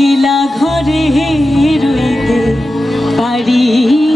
একলা ঘরে রইতে পারি।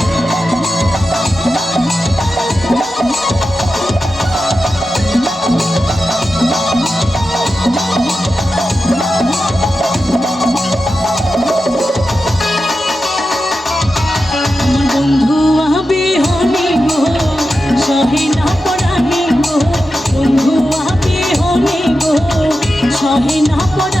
জানি পড়া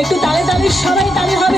একটু তালে তালে সবাই তালে হবে।